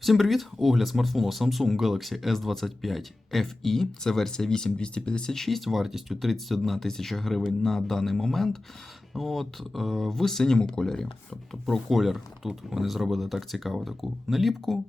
Всім привіт! Огляд смартфону Samsung Galaxy S25 FE. Це версія 8256 вартістю 31 тисяча гривень на даний момент. От, е, в синьому кольорі. Тобто про колір тут вони зробили так цікаво таку наліпку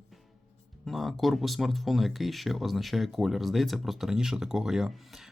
на корпус смартфону, який ще означає колір. Здається, просто раніше такого я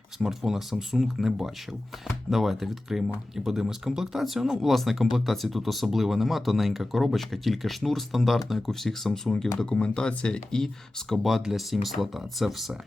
в смартфонах Samsung не бачив. Давайте відкриємо і подивимось комплектацію. Ну, власне, комплектації тут особливо нема. Тоненька коробочка, тільки шнур стандартний, як у всіх Samsung, документація і скоба для SIM слота. Це все.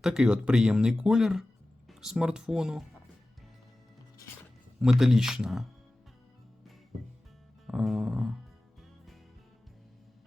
Такий от приємний колір смартфону. Металічна е,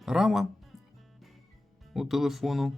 рама телефону.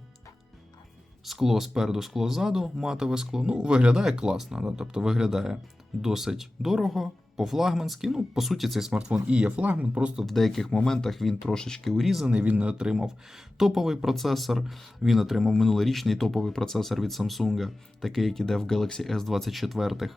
Скло спереду, скло ззаду, матове скло. Ну, виглядає класно. Да? Тобто виглядає досить дорого, по-флагманськи. Ну, по суті, цей смартфон і є флагман, просто в деяких моментах він трошечки урізаний, він не отримав топовий процесор, він отримав минулорічний топовий процесор від Samsung, такий, як іде в Galaxy S24.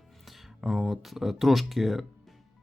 От, е, Трошки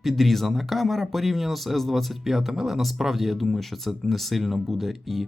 підрізана камера порівняно з S25, але насправді я думаю, що це не сильно буде і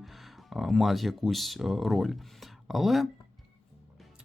мати якусь роль. Але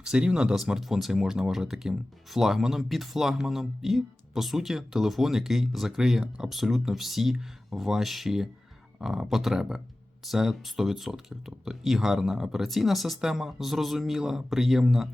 все рівно, да, смартфон цей можна вважати таким флагманом, підфлагманом, і, по суті, телефон, який закриє абсолютно всі ваші потреби. Це 100%. Тобто і гарна операційна система, зрозуміла, приємна.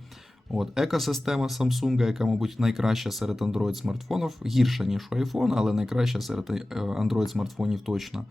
От, екосистема Samsung, яка, мабуть, найкраща серед Android смартфонів, гірша, ніж у iPhone, але найкраща серед е, Android смартфонів точно.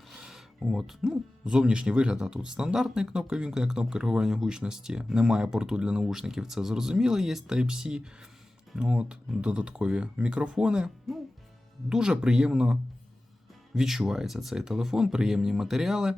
От. Ну, Зовнішній вигляд, а тут стандартна кнопка вімкнення, кнопка регулювання гучності. Немає порту для наушників, це зрозуміло, є Type-C. От, Додаткові мікрофони. Ну, Дуже приємно відчувається цей телефон, приємні матеріали.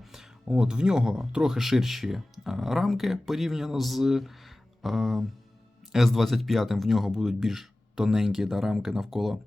От, В нього трохи ширші а, рамки порівняно з а, S25, в нього будуть більш тоненькі да, рамки навколо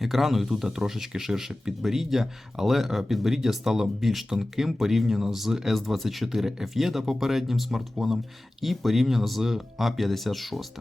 екрану, і тут да, трошечки ширше підборіддя, але е, підборіддя стало більш тонким порівняно з S24 FE да, попереднім смартфоном, і порівняно з A56.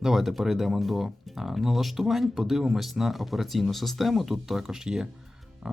Давайте перейдемо до налаштувань, подивимось на операційну систему. Тут також є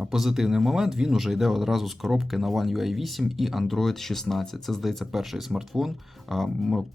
позитивний момент, він уже йде одразу з коробки на One UI 8 і Android 16. Це, здається, перший смартфон,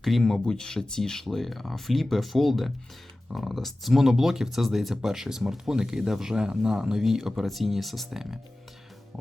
крім, мабуть, ще ці йшли фліпи, фолди. А, З моноблоків це, здається, перший смартфон, який йде вже на новій операційній системі.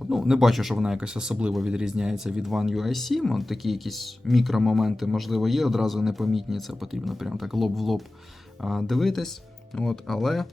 Ну, не бачу, що вона якось особливо відрізняється від One UI 7. Такі якісь мікромоменти, можливо, є, одразу непомітні. Це потрібно прям так лоб в лоб дивитись. От, але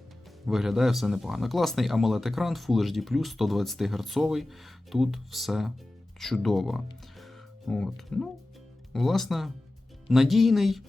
виглядає все непогано. Класний AMOLED екран Full HD 120 Гц. Тут все чудово. От, ну, власне, надійний,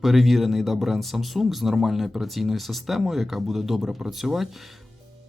перевірений да, бренд Samsung з нормальною операційною системою, яка буде добре працювати.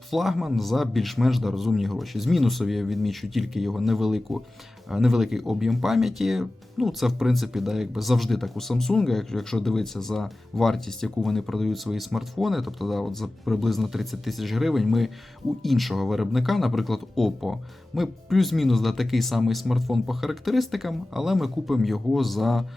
Флагман за більш-менш да, розумні гроші. З мінусів я відмічу тільки його невелику, е, невеликий об'єм пам'яті. Ну, це, в принципі, да, якби завжди так у Samsung, якщо дивитися за вартість, яку вони продають свої смартфони, тобто да, от за приблизно 30 тисяч гривень, ми у іншого виробника, наприклад, Oppo, ми плюс-мінус да, такий самий смартфон по характеристикам, але ми купимо його за.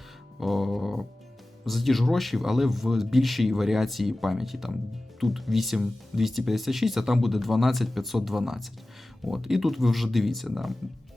За ті ж гроші, але в більшій варіації пам'яті. Там тут 8256, а там буде 12512. От. І тут ви вже дивіться, да,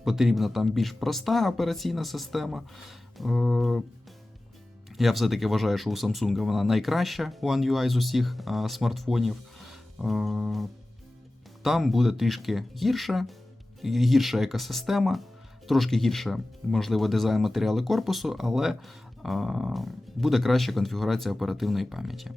потрібна там більш проста операційна система. Е, я все-таки вважаю, що у Samsung вона найкраща One UI з усіх а, смартфонів. Е, там буде трішки гірше, гірша екосистема, трошки гірше, можливо, дизайн матеріали корпусу, але буде краща конфігурація оперативної пам'яті.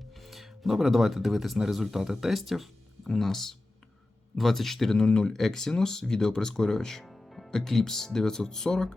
Добре, давайте дивитись на результати тестів. У нас 2400 Exynos, відеоприскорювач Eclipse 940.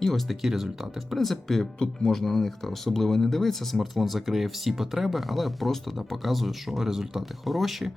І ось такі результати. В принципі, тут можна на них особливо не дивитися, смартфон закриє всі потреби, але просто да, показую, що результати хороші.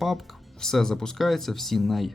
PUBG, все запускається, всі най.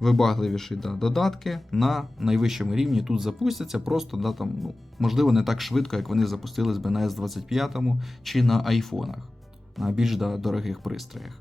Вибагливіші да, додатки на найвищому рівні тут запустяться, просто да, там, ну, можливо, не так швидко, як вони запустились би на S25 чи на айфонах, на більш да, дорогих пристроях.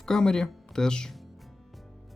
В камері теж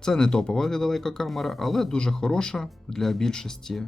це не топова далека камера, але дуже хороша для більшості.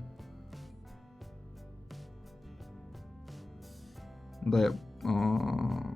Да, е,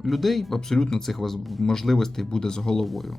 людей абсолютно цих можливостей буде з головою.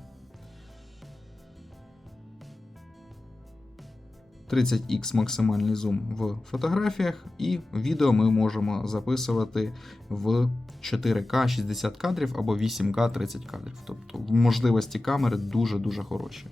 30х максимальний зум в фотографіях, і відео ми можемо записувати в 4К 60 кадрів або 8К 30 кадрів. Тобто можливості камери дуже-дуже хороші.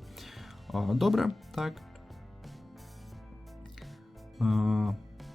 Добре, так.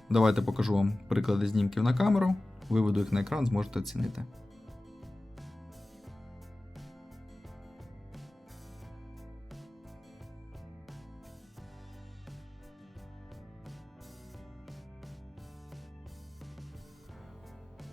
Давайте покажу вам приклади знімків на камеру. Виведу їх на екран, зможете оцінити.